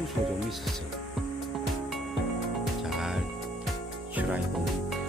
샘수가 너무 있었어요. 잘 슈라이브.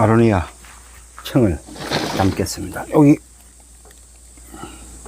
아로니아 청을 담겠습니다. 여기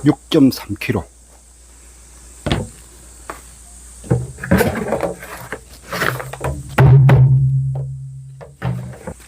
6.3kg.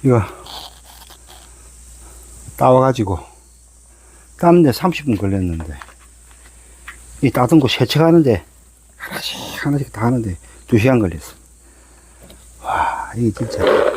이거 따와가지고 따는데 30분 걸렸는데 이 따던 거 세척하는데 하나씩 하나씩 다 하는데 2시간 걸렸어 와 이게 진짜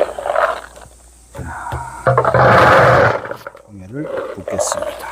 자, 공예를 붓겠습니다.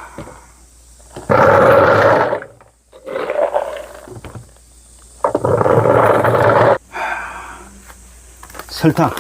설탕.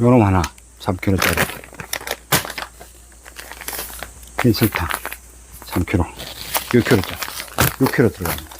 요놈 하나 3kg짜리. 흰 설탕 3kg 6kg짜리 6kg 들어갑니다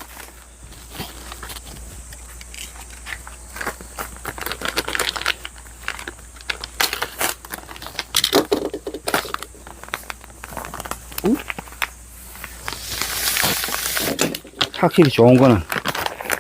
확실히 좋은 거는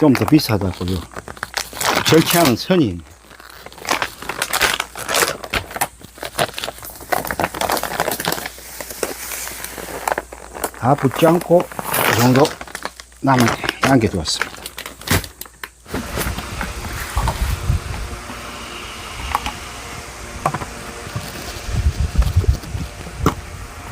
좀 더 비싸다고요 절취하는 선이 다 붙지 않고 이 정도 남게 남겨두었습니다.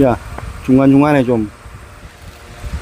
야 중간중간에 좀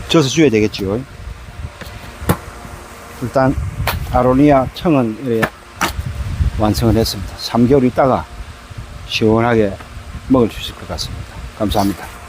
져서 줘야 되겠지요. 일단 아로니아 청은 완성을 했습니다. 3개월 있다가 시원하게 먹을 수 있을 것 같습니다. 감사합니다.